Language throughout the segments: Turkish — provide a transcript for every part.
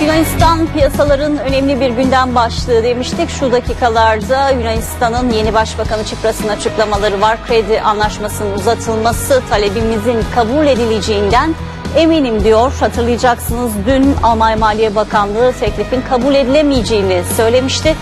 Yunanistan piyasaların önemli bir gündem başlığı demiştik. Şu dakikalarda Yunanistan'ın yeni başbakanı Çipras'ın açıklamaları var. Kredi anlaşmasının uzatılması talebimizin kabul edileceğinden eminim diyor. Hatırlayacaksınız dün Almanya Maliye Bakanlığı teklifin kabul edilemeyeceğini söylemişti.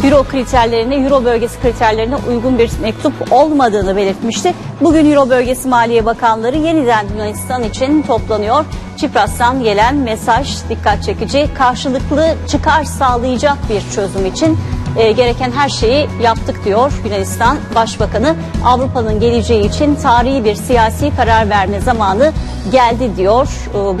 Euro kriterlerine, Euro bölgesi kriterlerine uygun bir mektup olmadığını belirtmişti. Bugün Euro bölgesi Maliye Bakanları yeniden Yunanistan için toplanıyor. Çipras'tan gelen mesaj dikkat çekici. Karşılıklı çıkar sağlayacak bir çözüm için e, gereken her şeyi yaptık diyor Yunanistan Başbakanı. Avrupa'nın geleceği için tarihi bir siyasi karar verme zamanı geldi diyor. E,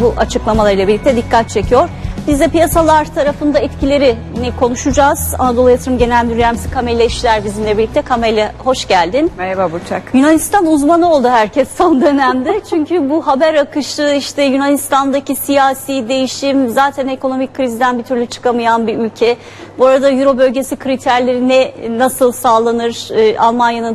bu açıklamalarıyla birlikte dikkat çekiyor. Biz de piyasalar tarafında etkilerini konuşacağız. Anadolu Yatırım Genel Müdür Yardımcısı Kamelle İşler bizimle birlikte. Kamelle hoş geldin. Merhaba Burçak. Yunanistan uzmanı oldu herkes son dönemde. Çünkü bu haber akışı işte Yunanistan'daki siyasi değişim zaten ekonomik krizden bir türlü çıkamayan bir ülke. Bu arada Euro bölgesi kriterleri ne nasıl sağlanır e, Almanya'nın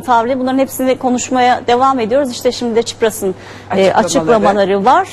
tavrı bunların hepsini konuşmaya devam ediyoruz. İşte şimdi de Çipras'ın e, açıklamaları var.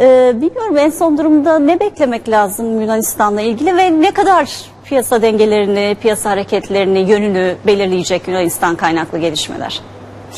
Ee, bilmiyorum en son durumda ne beklemek lazım Yunanistan'la ilgili ve ne kadar piyasa dengelerini, piyasa hareketlerini, yönünü belirleyecek Yunanistan kaynaklı gelişmeler?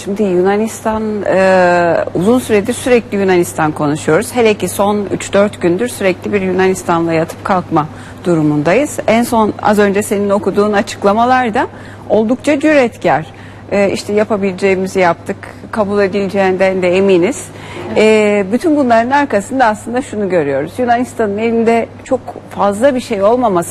Şimdi Yunanistan e, uzun süredir sürekli Yunanistan konuşuyoruz. Hele ki son 3-4 gündür sürekli bir Yunanistan'la yatıp kalkma durumundayız. En son az önce senin okuduğun açıklamalar da oldukça cüretkar. E, işte yapabileceğimizi yaptık, kabul edileceğinden de eminiz. E, bütün bunların arkasında aslında şunu görüyoruz. Yunanistan'ın elinde çok fazla bir şey olmaması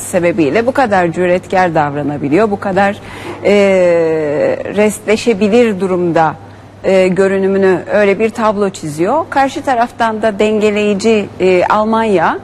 sebebiyle bu kadar cüretkar davranabiliyor, bu kadar e, restleşebilir durumda e, görünümünü öyle bir tablo çiziyor. Karşı taraftan da dengeleyici e, Almanya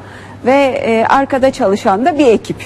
ve e, arkada çalışan da bir ekip.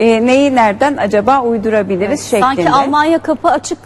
E, neyi nereden acaba uydurabiliriz şeklinde. Sanki Almanya kapı açık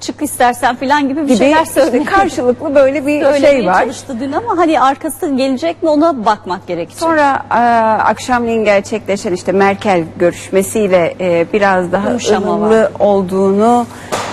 çık istersen falan gibi bir gibi şeyler söylüyor. karşılıklı böyle bir şey var. çalıştı dün ama hani arkası gelecek mi ona bakmak gerekecek. Sonra e, akşamleyin gerçekleşen işte Merkel görüşmesiyle e, biraz daha Yumuşama ılımlı olduğunu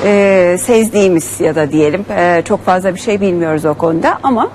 e, sezdiğimiz ya da diyelim e, çok fazla bir şey bilmiyoruz o konuda ama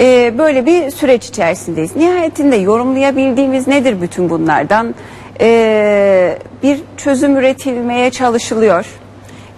e, böyle bir süreç içerisindeyiz. Nihayetinde yorumlayabildiğimiz nedir bütün bunlardan? E, bir çözüm üretilmeye çalışılıyor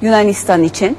Yunanistan için.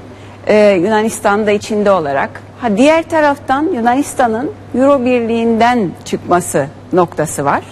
E, Yunanistan da içinde olarak. Ha diğer taraftan Yunanistan'ın Euro Birliği'nden çıkması noktası var.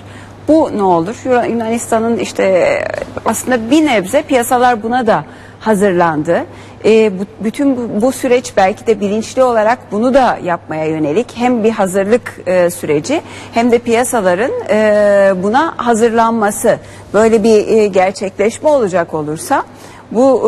Bu ne olur? Yunanistan'ın işte aslında bir nebze piyasalar buna da hazırlandı. E, bu, bütün bu, bu süreç belki de bilinçli olarak bunu da yapmaya yönelik hem bir hazırlık e, süreci hem de piyasaların e, buna hazırlanması böyle bir e, gerçekleşme olacak olursa bu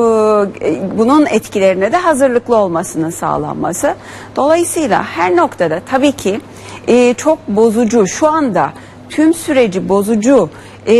e, bunun etkilerine de hazırlıklı olmasının sağlanması. Dolayısıyla her noktada tabii ki e, çok bozucu şu anda tüm süreci bozucu e,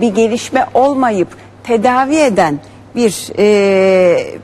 bir gelişme olmayıp tedavi eden bir e,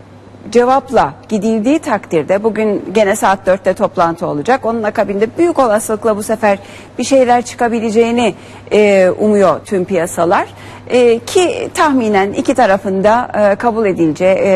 cevapla gidildiği takdirde bugün gene saat 4'te toplantı olacak. Onun akabinde büyük olasılıkla bu sefer bir şeyler çıkabileceğini e, umuyor tüm piyasalar. E, ki tahminen iki tarafında e, kabul edilce e,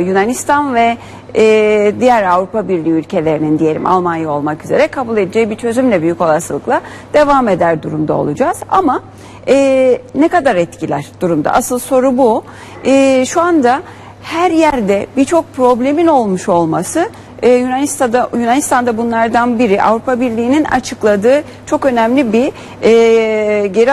Yunanistan ve e, diğer Avrupa Birliği ülkelerinin diyelim Almanya olmak üzere kabul edeceği bir çözümle büyük olasılıkla devam eder durumda olacağız. Ama e, ne kadar etkiler durumda? Asıl soru bu. E, şu anda her yerde birçok problemin olmuş olması e, Yunanistan'da Yunanistan'da bunlardan biri Avrupa Birliği'nin açıkladığı çok önemli bir e, geri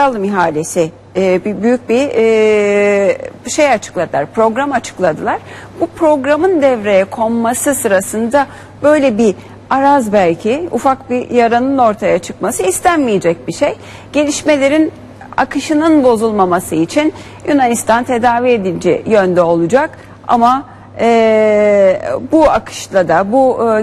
alım ihalesi e, bir büyük bir e, şey açıkladılar program açıkladılar. Bu programın devreye konması sırasında böyle bir araz belki ufak bir yaranın ortaya çıkması istenmeyecek bir şey. Gelişmelerin akışının bozulmaması için Yunanistan tedavi edici yönde olacak ama e, bu akışla da bu e,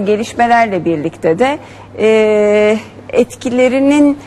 gelişmelerle birlikte de e, etkilerinin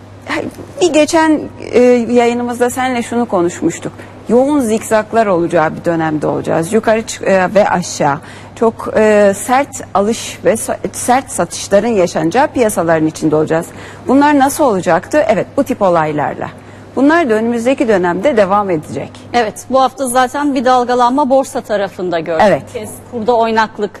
bir geçen e, yayınımızda seninle şunu konuşmuştuk. Yoğun zikzaklar olacağı bir dönemde olacağız. Yukarı e, ve aşağı. Çok e, sert alış ve sert satışların yaşanacağı piyasaların içinde olacağız. Bunlar nasıl olacaktı? Evet bu tip olaylarla. Bunlar da önümüzdeki dönemde devam edecek. Evet bu hafta zaten bir dalgalanma borsa tarafında gördük. Evet. Bir kez kurda oynaklık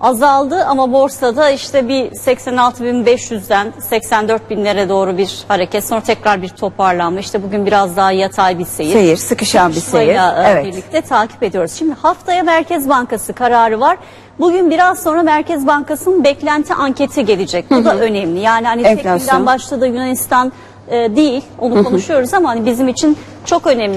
azaldı ama borsada işte bir 86.500'den 84.000'lere doğru bir hareket sonra tekrar bir toparlanma işte bugün biraz daha yatay bir seyir. Seyir, sıkışan bir seyir. E, Evet. birlikte takip ediyoruz. Şimdi haftaya Merkez Bankası kararı var. Bugün biraz sonra Merkez Bankası'nın beklenti anketi gelecek. Bu da önemli. Yani hani tek Enflasyon. günden başladı Yunanistan e, değil. Onu konuşuyoruz ama hani bizim için çok önemli.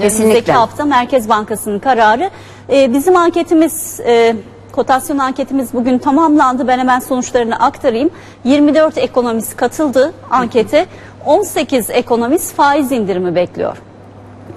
Kesinlikle. Önümüzdeki hafta Merkez Bankası'nın kararı. E, bizim anketimiz e, kotasyon anketimiz bugün tamamlandı. Ben hemen sonuçlarını aktarayım. 24 ekonomist katıldı ankete. 18 ekonomist faiz indirimi bekliyor.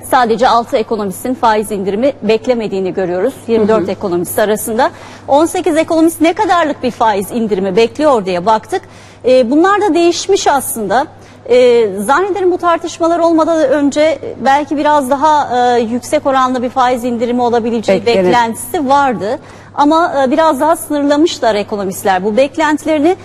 Sadece 6 ekonomistin faiz indirimi beklemediğini görüyoruz 24 ekonomist arasında. 18 ekonomist ne kadarlık bir faiz indirimi bekliyor diye baktık. Ee, bunlar da değişmiş aslında. Ee, zannederim bu tartışmalar olmadan önce belki biraz daha e, yüksek oranlı bir faiz indirimi olabileceği Beklenir. beklentisi vardı. Ama e, biraz daha sınırlamışlar ekonomistler bu beklentilerini.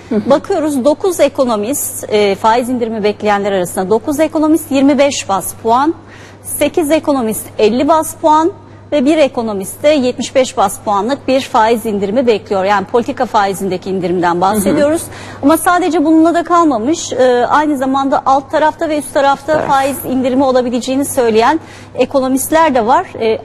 Bakıyoruz 9 ekonomist e, faiz indirimi bekleyenler arasında 9 ekonomist 25 bas puan. 8 ekonomist 50 bas puan ve bir ekonomist de 75 bas puanlık bir faiz indirimi bekliyor. Yani politika faizindeki indirimden bahsediyoruz. Ama sadece bununla da kalmamış. Ee, aynı zamanda alt tarafta ve üst tarafta taraf. faiz indirimi olabileceğini söyleyen ekonomistler de var. Ee,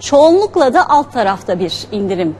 çoğunlukla da alt tarafta bir indirim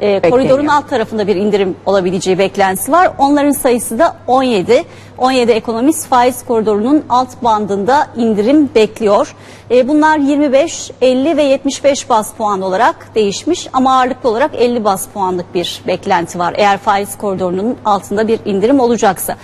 e, koridorun alt tarafında bir indirim olabileceği beklentisi var. Onların sayısı da 17. 17 ekonomist faiz koridorunun alt bandında indirim bekliyor. E, bunlar 25, 50 ve 75 bas puan olarak değişmiş ama ağırlıklı olarak 50 bas puanlık bir beklenti var. Eğer faiz koridorunun altında bir indirim olacaksa.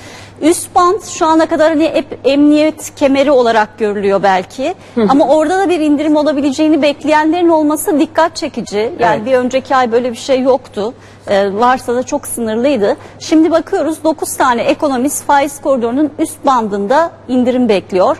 Üst band şu ana kadar hani hep emniyet kemeri olarak görülüyor belki. Ama orada da bir indirim olabileceğini bekleyenlerin olması dikkat çekici. Yani Evet. bir önceki ay böyle bir şey yoktu. Ee, varsa da çok sınırlıydı. Şimdi bakıyoruz 9 tane ekonomist faiz koridorunun üst bandında indirim bekliyor.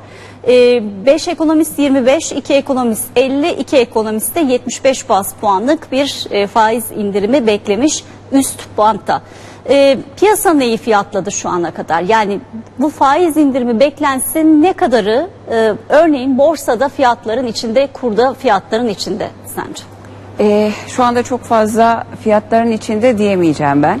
5 ekonomist 25, 2 ekonomist 50, 2 ekonomist de 75 bas puanlık bir e, faiz indirimi beklemiş üst bantta. E, piyasa neyi fiyatladı şu ana kadar? Yani bu faiz indirimi beklentisi ne kadarı e, örneğin borsada fiyatların içinde, kurda fiyatların içinde sence? Ee, şu anda çok fazla fiyatların içinde diyemeyeceğim ben.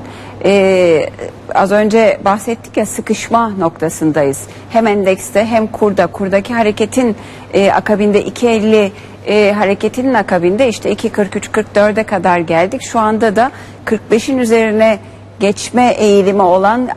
Ee, az önce bahsettik ya sıkışma noktasındayız. Hem endekste hem kurda. Kurdaki hareketin e, akabinde 2.50 e, hareketinin akabinde işte 2.43-44'e kadar geldik. Şu anda da 45'in üzerine geçme eğilimi olan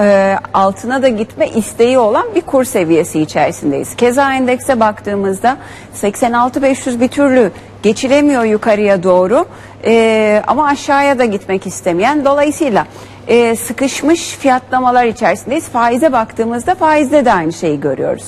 e, altına da gitme isteği olan bir kur seviyesi içerisindeyiz. Keza endekse baktığımızda 86-500 bir türlü geçilemiyor yukarıya doğru E, ama aşağıya da gitmek istemeyen dolayısıyla e, sıkışmış fiyatlamalar içerisindeyiz. Faize baktığımızda faizde de aynı şeyi görüyoruz.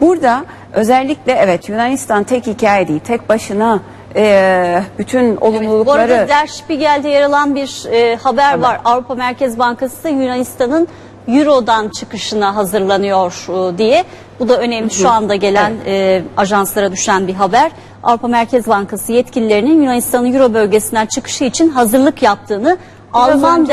Burada özellikle evet Yunanistan tek hikaye değil tek başına e, bütün Bu olumlulukları arada Der Spiegel'de yer alan bir e, haber var. Avrupa Merkez Bankası Yunanistan'ın Euro'dan çıkışına hazırlanıyor e, diye. Bu da önemli şu anda gelen e, ajanslara düşen bir haber. Avrupa Merkez Bankası yetkililerinin Yunanistan'ın Euro bölgesinden çıkışı için hazırlık yaptığını Alman önce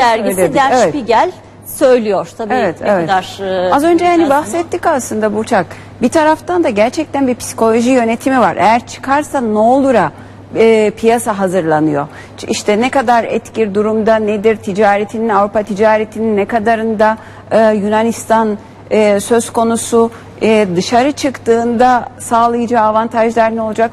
dergisi söyledik, Der evet. söylüyor. Tabii Evet, ne evet. kadar e, Az önce hani bileceğiz ama. bahsettik aslında Burçak. Bir taraftan da gerçekten bir psikoloji yönetimi var. Eğer çıkarsa ne olura e, piyasa hazırlanıyor. İşte ne kadar etkili durumda nedir ticaretinin Avrupa ticaretinin ne kadarında e, Yunanistan e, söz konusu e, dışarı çıktığında sağlayacağı avantajlar ne olacak?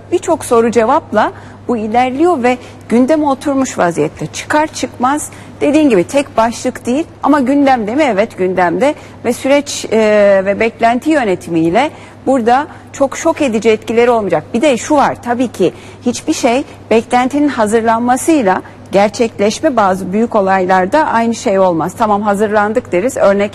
Birçok soru cevapla bu ilerliyor ve gündeme oturmuş vaziyette. Çıkar çıkmaz dediğin gibi tek başlık değil ama gündemde mi? Evet gündemde ve süreç e, ve beklenti yönetimiyle burada çok şok edici etkileri olmayacak. Bir de şu var tabii ki hiçbir şey beklentinin hazırlanmasıyla gerçekleşme bazı büyük olaylarda aynı şey olmaz. Tamam hazırlandık deriz. Örnek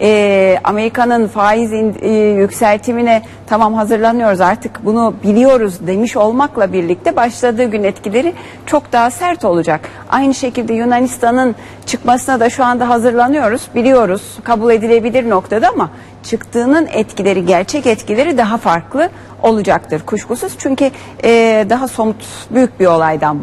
e, Amerika'nın faiz in- e, yükseltimine tamam hazırlanıyoruz artık bunu biliyoruz demiş olmakla birlikte başladığı gün etkileri çok daha sert olacak. Aynı şekilde Yunanistan'ın çıkmasına da şu anda hazırlanıyoruz. Biliyoruz kabul edilebilir noktada ama çıktığının etkileri gerçek etkileri daha farklı olacaktır kuşkusuz. Çünkü e, daha somut büyük bir olaydan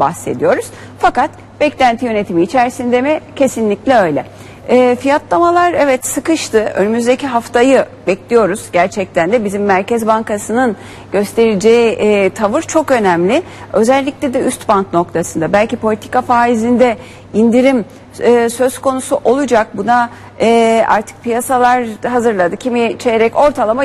bahsediyoruz. Fakat beklenti yönetimi içerisinde mi? Kesinlikle öyle. E, fiyatlamalar evet sıkıştı. Önümüzdeki haftayı bekliyoruz. Gerçekten de bizim Merkez Bankası'nın göstereceği e, tavır çok önemli. Özellikle de üst band noktasında. Belki politika faizinde indirim e, söz konusu olacak. Buna e, artık piyasalar hazırladı. Kimi çeyrek ortalama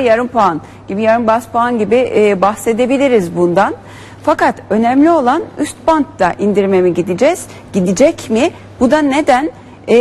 yarım puan gibi yarım bas puan gibi e, bahsedebiliriz bundan. Fakat önemli olan üst bantta indirime mi gideceğiz? Gidecek mi? Bu da neden? E,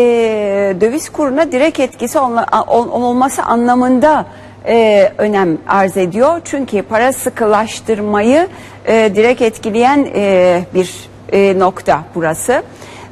döviz kuruna direkt etkisi olma, ol, olması anlamında e, önem arz ediyor. Çünkü para sıkılaştırmayı e, direkt etkileyen e, bir e, nokta burası.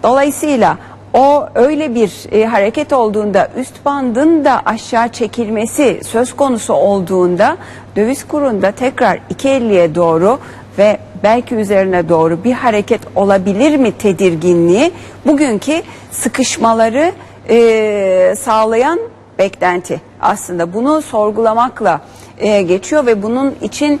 Dolayısıyla o öyle bir e, hareket olduğunda üst bandın da aşağı çekilmesi söz konusu olduğunda döviz kurunda tekrar 2.50'ye doğru ve belki üzerine doğru bir hareket olabilir mi tedirginliği bugünkü sıkışmaları e, sağlayan beklenti aslında bunu sorgulamakla e, geçiyor ve bunun için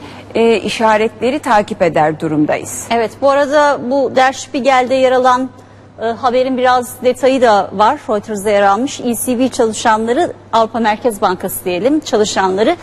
e, işaretleri takip eder durumdayız. Evet bu arada bu Der Spiegel'de yer alan e, haberin biraz detayı da var. Reuters'da yer almış. ECB çalışanları Avrupa Merkez Bankası diyelim çalışanları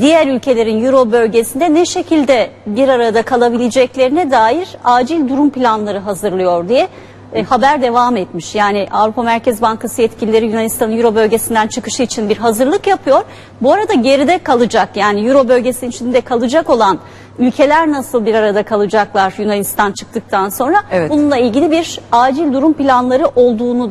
diğer ülkelerin Euro bölgesinde ne şekilde bir arada kalabileceklerine dair acil durum planları hazırlıyor diye e, haber devam etmiş. Yani Avrupa Merkez Bankası yetkilileri Yunanistan'ın Euro bölgesinden çıkışı için bir hazırlık yapıyor. Bu arada geride kalacak yani Euro bölgesi içinde kalacak olan ülkeler nasıl bir arada kalacaklar Yunanistan çıktıktan sonra Evet. bununla ilgili bir acil durum planları olduğunu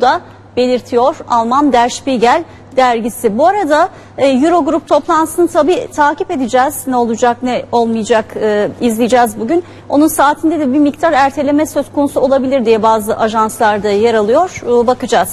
da belirtiyor Alman Der Spiegel dergisi. Bu arada e, Eurogrup toplantısını tabii takip edeceğiz. Ne olacak ne olmayacak e, izleyeceğiz bugün. Onun saatinde de bir miktar erteleme söz konusu olabilir diye bazı ajanslarda yer alıyor. E, bakacağız.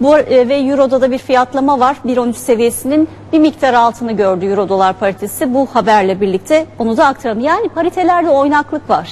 Bu e, ve Euro'da da bir fiyatlama var. 1.13 seviyesinin bir miktar altını gördü Euro dolar paritesi. Bu haberle birlikte onu da aktaralım. Yani paritelerde oynaklık var.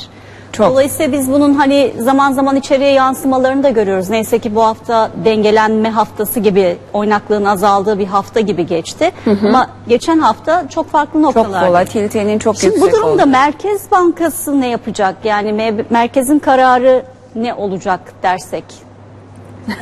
Çok. Dolayısıyla biz bunun hani zaman zaman içeriye yansımalarını da görüyoruz. Neyse ki bu hafta dengelenme haftası gibi oynaklığın azaldığı bir hafta gibi geçti. Ama geçen hafta çok farklı Çok noktalar. volatilitenin çok Şimdi yüksek bu durumda olduğu. Merkez Bankası ne yapacak? Yani me- merkezin kararı ne olacak dersek?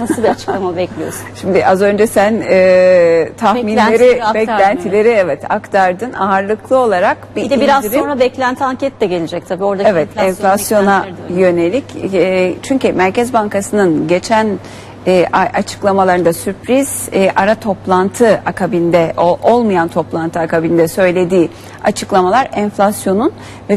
Nasıl bir açıklama bekliyorsun? Şimdi az önce sen e, tahminleri, Beklentileri evet aktardın. Ağırlıklı olarak bir, Bir de biraz indirim- sonra beklenti anket de gelecek tabii. Oradaki Evet enflasyon enflasyona yönelik e, çünkü Merkez Bankası'nın geçen e, açıklamalarında sürpriz e, ara toplantı akabinde o, olmayan toplantı akabinde söylediği açıklamalar enflasyonun ve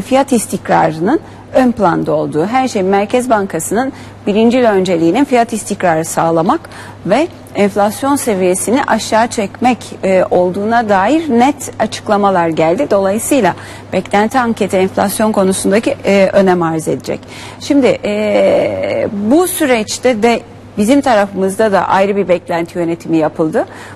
fiyat istikrarının ön planda olduğu her şey Merkez Bankası'nın birinci önceliğinin fiyat istikrarı sağlamak ve enflasyon seviyesini aşağı çekmek e, olduğuna dair net açıklamalar geldi. Dolayısıyla beklenti anketi enflasyon konusundaki e, önem arz edecek. Şimdi e, bu süreçte de Bizim tarafımızda da ayrı bir beklenti yönetimi yapıldı.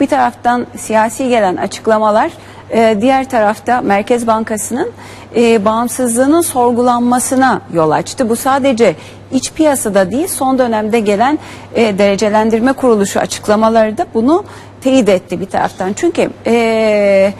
Bir taraftan siyasi gelen açıklamalar, e, diğer tarafta Merkez Bankası'nın e, bağımsızlığının sorgulanmasına yol açtı. Bu sadece iç piyasada değil, son dönemde gelen e, derecelendirme kuruluşu açıklamaları da bunu teyit etti bir taraftan. Çünkü e,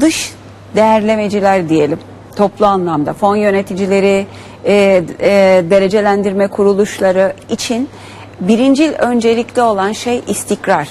dış değerlemeciler diyelim toplu anlamda fon yöneticileri, derecelendirme kuruluşları için birincil öncelikli olan şey istikrar.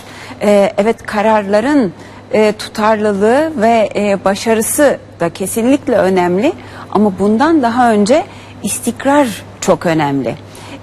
Evet kararların e, tutarlılığı ve e, başarısı da kesinlikle önemli ama bundan daha önce istikrar çok önemli.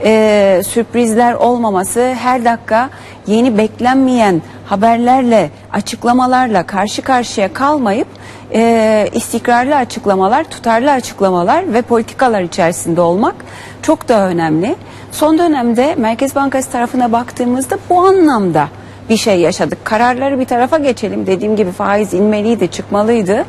E, sürprizler olmaması her dakika yeni beklenmeyen haberlerle açıklamalarla karşı karşıya kalmayıp e, istikrarlı açıklamalar, tutarlı açıklamalar ve politikalar içerisinde olmak çok da önemli. Son dönemde Merkez Bankası tarafına baktığımızda bu anlamda bir şey yaşadık. Kararları bir tarafa geçelim. Dediğim gibi faiz inmeliydi, çıkmalıydı.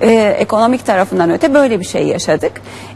Ee, ekonomik tarafından öte böyle bir şey yaşadık.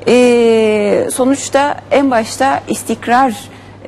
Ee, sonuçta en başta istikrar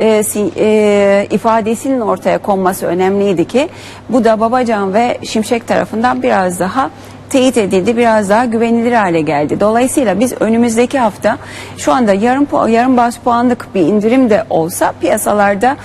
e, e, ifadesinin ortaya konması önemliydi ki bu da Babacan ve Şimşek tarafından biraz daha teyit edildi, biraz daha güvenilir hale geldi. Dolayısıyla biz önümüzdeki hafta şu anda yarım yarım bas puanlık bir indirim de olsa piyasalarda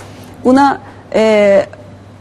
buna e,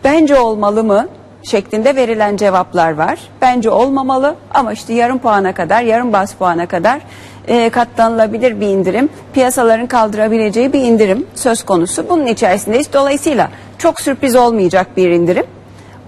bence olmalı mı şeklinde verilen cevaplar var. Bence olmamalı ama işte yarım puana kadar, yarım bas puana kadar e, katlanılabilir bir indirim, piyasaların kaldırabileceği bir indirim söz konusu. Bunun içerisindeyiz. Dolayısıyla Çok sürpriz olmayacak bir indirim.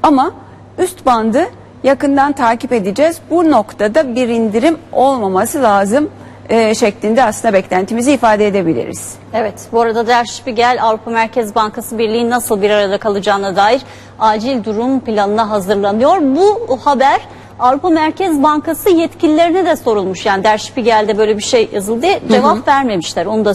Ama üst bandı yakından takip edeceğiz. Bu noktada bir indirim olmaması lazım e, şeklinde aslında beklentimizi ifade edebiliriz. Evet, bu arada Der Spiegel Avrupa Merkez Bankası Birliği nasıl bir arada kalacağına dair acil durum planına hazırlanıyor. Bu haber Avrupa Merkez Bankası yetkililerine de sorulmuş. Yani Der Spiegel'de böyle bir şey yazıldı. Cevap vermemişler, onu da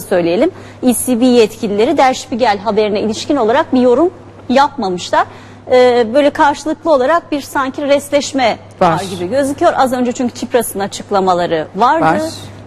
söyleyelim. ECB yetkilileri Der Spiegel haberine ilişkin olarak bir yorum yapmamışlar. Ee, böyle karşılıklı olarak bir sanki resleşme var, Var. gibi gözüküyor. Az önce çünkü Çipras'ın açıklamaları vardı. Var.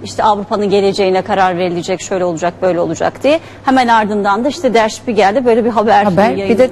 İşte Avrupa'nın geleceğine karar verilecek, şöyle olacak, böyle olacak diye. Hemen ardından da işte Der Spiegel'de böyle bir haber, Haber, bir de.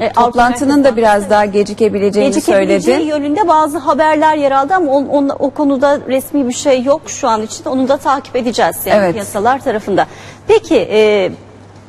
E, Toplantının da biraz daha gecikebileceğini Gecikebileceği söyledi. yönünde bazı haberler yer aldı ama on, on- o konuda resmi bir şey yok şu an için. Onu da takip edeceğiz yani Evet. piyasalar tarafında. Peki e,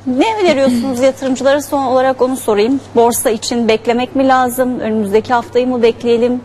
ne öneriyorsunuz yatırımcılara son olarak onu sorayım. Borsa için beklemek mi lazım? Önümüzdeki haftayı mı bekleyelim?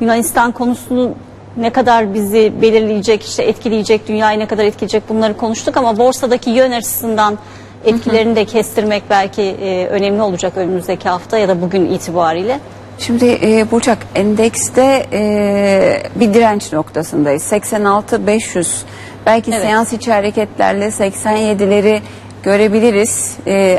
Yunanistan konusunu ne kadar bizi belirleyecek, işte etkileyecek, dünyayı ne kadar etkileyecek bunları konuştuk ama borsadaki yön açısından etkilerini de kestirmek belki e, önemli olacak önümüzdeki hafta ya da bugün itibariyle. Şimdi e, Burçak endekste e, bir direnç noktasındayız. 86 500 belki Evet. seans içi hareketlerle 87'leri görebiliriz. E,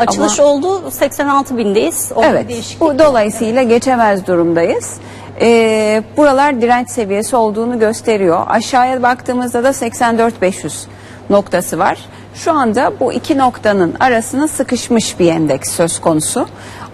Açılış ama- oldu 86 bindeyiz. Orada Evet. değişiklik Bu dolayısıyla geçemez durumdayız. Ee, buralar direnç seviyesi olduğunu gösteriyor. Aşağıya baktığımızda da 84.500 noktası var. Şu anda bu iki noktanın arasına sıkışmış bir endeks söz konusu.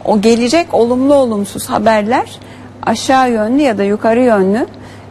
O gelecek olumlu olumsuz haberler aşağı yönlü ya da yukarı yönlü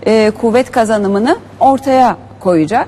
e, kuvvet kazanımını ortaya koyacak.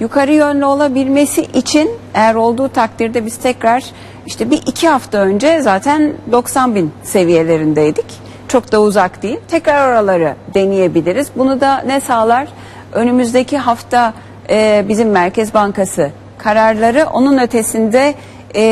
Yukarı yönlü olabilmesi için eğer olduğu takdirde biz tekrar işte bir iki hafta önce zaten 90 bin seviyelerindeydik. Çok da uzak değil. Tekrar oraları deneyebiliriz. Bunu da ne sağlar? Önümüzdeki hafta e, bizim Merkez Bankası kararları onun ötesinde e,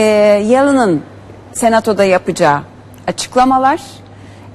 Yalın'ın senatoda yapacağı açıklamalar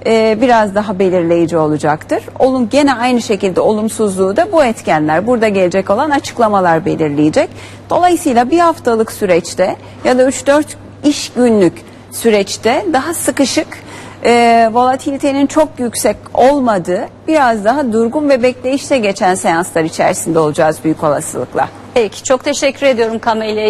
e, biraz daha belirleyici olacaktır. Olum gene aynı şekilde olumsuzluğu da bu etkenler burada gelecek olan açıklamalar belirleyecek. Dolayısıyla bir haftalık süreçte ya da 3-4 iş günlük süreçte daha sıkışık e, volatilitenin çok yüksek olmadığı biraz daha durgun ve bekleyişte geçen seanslar içerisinde olacağız büyük olasılıkla. Peki çok teşekkür ediyorum Kamile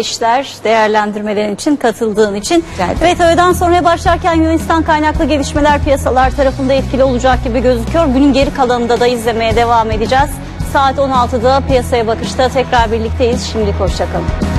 İşler değerlendirmelerin için katıldığın için. Evet öğleden sonraya başlarken Yunanistan kaynaklı gelişmeler piyasalar tarafında etkili olacak gibi gözüküyor. Günün geri kalanında da izlemeye devam edeceğiz. Saat 16'da piyasaya bakışta tekrar birlikteyiz. Şimdilik hoşçakalın.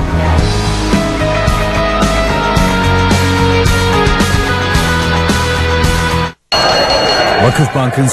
Vakıfbank'ın